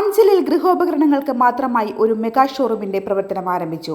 അഞ്ചലിൽ ഗൃഹോപകരണങ്ങൾക്ക് മാത്രമായി ഒരു മെഗാ ഷോറൂമിന്റെ പ്രവർത്തനം ആരംഭിച്ചു.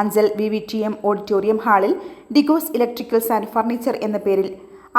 Anchal V V T M auditorium ഹാളിൽ ഡിഗോസ് ഇലക്ട്രിക്കൽസ് ആൻഡ് ഫർണിച്ചർ എന്ന പേരിൽ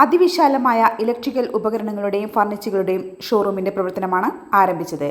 അതിവിശാലമായ ഇലക്ട്രിക്കൽ ഉപകരണങ്ങളുടെയും ഫർണിച്ചറുകളുടെയും ഷോറൂമിന്റെ പ്രവർത്തനമാണ് ആരംഭിച്ചത്.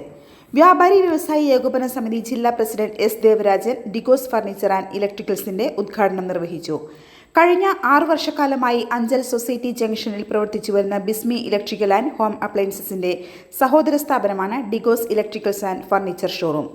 വ്യാപാരി വ്യവസായി ഏകോപന സമിതി ജില്ലാ president S Devarajan Digos furniture and ഇലക്ട്രിക്കൽസിന്റെ ഉദ്ഘാടനം നിർവഹിച്ചു. കഴിഞ്ഞ ആറു വർഷക്കാലമായി അഞ്ചൽ സൊസൈറ്റി ജംഗ്ഷനിൽ പ്രവർത്തിച്ചു വരുന്ന ബിസ്മി ഇലക്ട്രിക്കൽ ആൻഡ് ഹോം അപ്ലയൻസസിന്റെ സഹോദര സ്ഥാപനമാണ് Digos electricals and furniture showroom.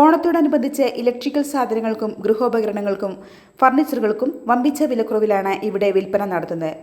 ഓണത്തോടനുബന്ധിച്ച് ഇലക്ട്രിക്കൽ സാധനങ്ങൾക്കും ഗൃഹോപകരണങ്ങൾക്കും ഫർണിച്ചറുകൾക്കും വമ്പിച്ച വിലക്കുറവിലാണ് ഇവിടെ വിൽപ്പന നടത്തുന്നത്.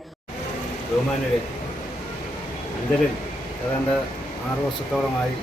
ആറ് വർഷത്തോളമായി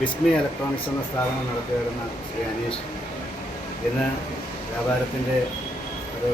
ബിസ്മി ഇലക്ട്രോണിക്സ് എന്ന സ്ഥാപനം നടത്തി വരുന്ന ശ്രീ അനീഷ് ഇന്ന് വ്യാപാരത്തിന്റെ ഒരു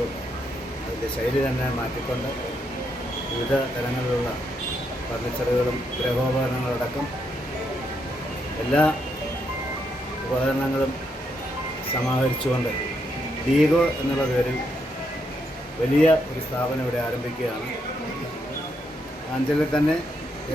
അതിന്റെ ശൈലി തന്നെ മാറ്റിക്കൊണ്ട് വിവിധ തരങ്ങളിലുള്ള ഫർണിച്ചറുകളും ഗൃഹോപകരണങ്ങളടക്കം എല്ലാ ഉപകരണങ്ങളും സമാഹരിച്ചുകൊണ്ട് ദീപോ എന്നുള്ള പേരിൽ വലിയ ഒരു സ്ഥാപനം ഇവിടെ ആരംഭിക്കുകയാണ്. അഞ്ചലിൽ തന്നെ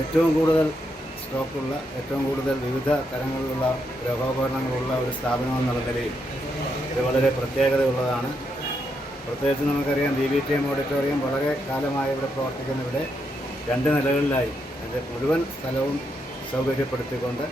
ഏറ്റവും കൂടുതൽ സ്റ്റോക്കുള്ള ഏറ്റവും കൂടുതൽ വിവിധ തരങ്ങളിലുള്ള ഗൃഹോപകരണങ്ങളുള്ള ഒരു സ്ഥാപനം എന്നുള്ള നിലയിൽ ഇത് വളരെ പ്രത്യേകതയുള്ളതാണ്. പ്രത്യേകിച്ച് നമുക്കറിയാം B B T M auditorium വളരെ കാലമായി ഇവിടെ പ്രവർത്തിക്കുന്ന ഇവിടെ രണ്ട് നിലകളിലായി. അതിന്റെ മുഴുവൻ സ്ഥലവും സൗകര്യപ്പെടുത്തിക്കൊണ്ട്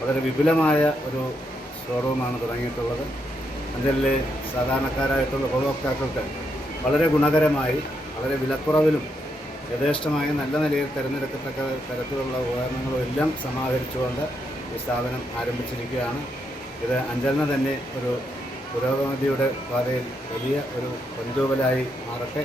വളരെ വിപുലമായ ഒരു ഷോറൂമാണ് തുടങ്ങിയിട്ടുള്ളത്. അതിൽ സാധാരണക്കാരായിട്ടുള്ള ഉപഭോക്താക്കൾക്ക് വളരെ ഗുണകരമായി വളരെ വിലക്കുറവിലും യഥേഷ്ടമായ നല്ല നിലയിൽ തിരഞ്ഞെടുക്കത്തക്ക തരത്തിലുള്ള ഉപകരണങ്ങളും എല്ലാം സമാഹരിച്ചുകൊണ്ട് ഈ സ്ഥാപനം ആരംഭിച്ചിരിക്കുകയാണ്. ഇത് അഞ്ചലിന് തന്നെ ഒരു പുരോഗതിയുടെ പാതയിൽ വലിയ ഒരു പഞ്ചോബലായി മാറട്ടെ.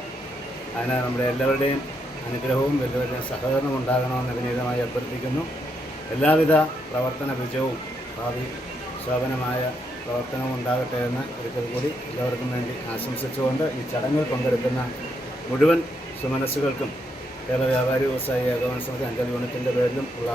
അതിന് നമ്മുടെ എല്ലാവരുടെയും അനുഗ്രഹവും എല്ലാവരുടെയും സഹകരണവും ഉണ്ടാകണമെന്ന് വിനീതമായി അഭ്യർത്ഥിക്കുന്നു. എല്ലാവിധ പ്രവർത്തന വിജയവും ഭാവി ശോഭനമായ പ്രവർത്തനവും ഉണ്ടാകട്ടെ എന്ന് ഒരിക്കൽ കൂടി എല്ലാവർക്കും വേണ്ടി ആശംസിച്ചുകൊണ്ട് ഈ ചടങ്ങിൽ പങ്കെടുക്കുന്ന മുഴുവൻ സുമനസ്സുകൾക്കും കേരള വ്യാപാരി വ്യവസായി ഏകോപന സമിതി അഞ്ചൽ യൂണിറ്റിന്റെ പേരിലും ഉള്ള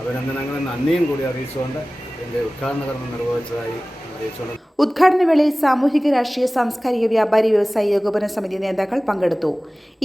അഭിനന്ദനങ്ങളും നന്ദിയും കൂടി അറിയിച്ചുകൊണ്ട് ഇതിന്റെ ഉദ്ഘാടന കർമ്മം നിർവഹിച്ചതായി അറിയിച്ചുകൊണ്ട് ഉദ്ഘാടന വേളയിൽ സാമൂഹിക രാഷ്ട്രീയ സാംസ്കാരിക വ്യാപാരി വ്യവസായി ഏകോപന സമിതി നേതാക്കൾ പങ്കെടുത്തു.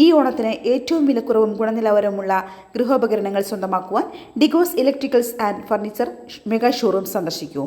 ഈ ഓണത്തിന് ഏറ്റവും വിലക്കുറവും ഗുണനിലവാരവുമുള്ള ഗൃഹോപകരണങ്ങൾ സ്വന്തമാക്കുവാൻ Digos electricals and furniture mega showroom സന്ദർശിക്കൂ.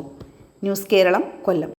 ന്യൂസ് കേരളം കൊല്ലം.